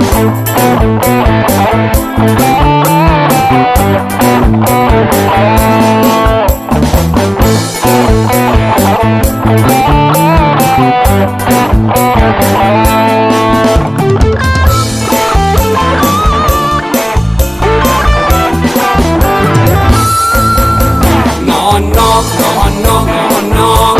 น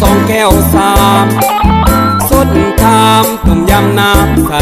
สองแก้วสามสดทามต้มยำน้ำใส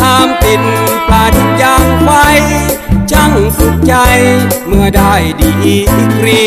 ทามติดปลาทุกอย่างไฟช่างสุขใจเมื่อได้ดีกรี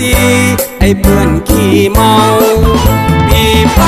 ตีไอ้เพื่อนขี่เมาปีไป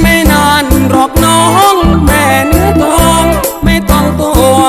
ไม่นานหรอกน้องแม่เนื้อทองไม่ต้องตัว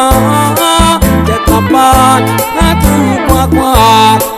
จะกลับบ้านห้าทุ่มกว่ากว่า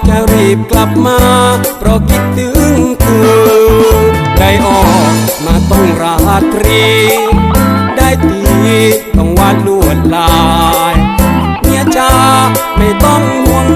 จะรีบกลับมาเพราะคิดถึง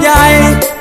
ใย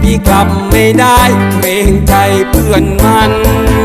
พี่กลับไม่ได้เกรงใจเพื่อนมันน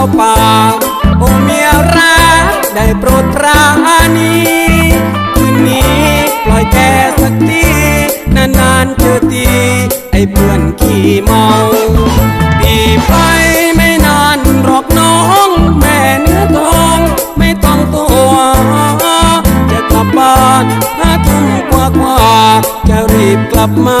กลับมา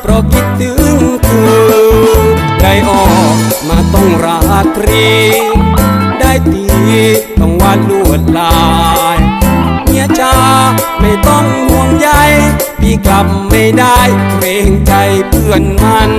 เพราะคิดถึงคือ ได้ออกมาต้องราตรี ได้ตีต้องวาดลวดลายเมียจ้าไม่ต้องห่วงใยพี่กลับไม่ได้เกรงใจเพื่อนมัน